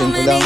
Too ko lang.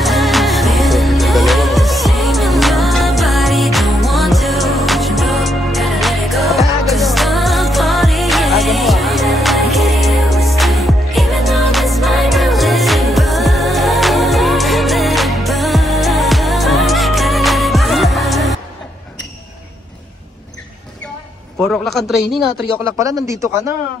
4 o'clock ang training ha. 3 o'clock pala, nandito ka na.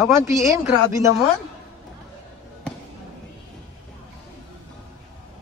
Ah, 1 p.m. Grabe naman.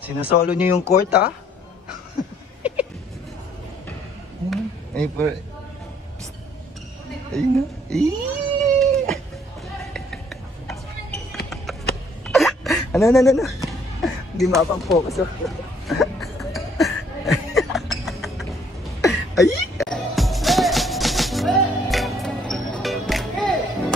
Sinasolo niyo yung court ha. Ay, por... Ayun na. Ano, ano, ano, ano? Hindi mapang-focus oh. Ay!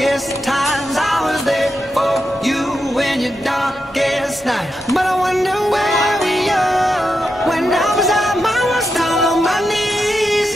Darkest times. I was there for you in your darkest night. But I wonder where we are when I was at my worst, down on my knees.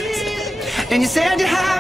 And you said you had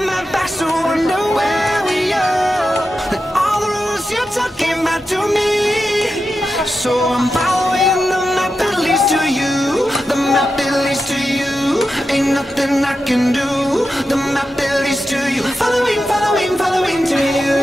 So I'm following the map that leads to you. The map that leads to you. Ain't nothing I can do. The map that leads to you. Following, following, following to you.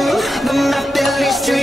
The map that leads to you.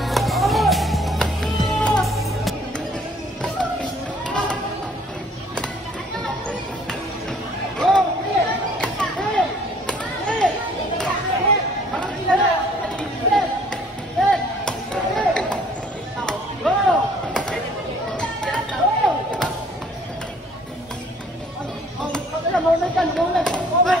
no me can go left. Come on.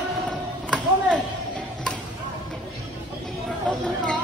Come on.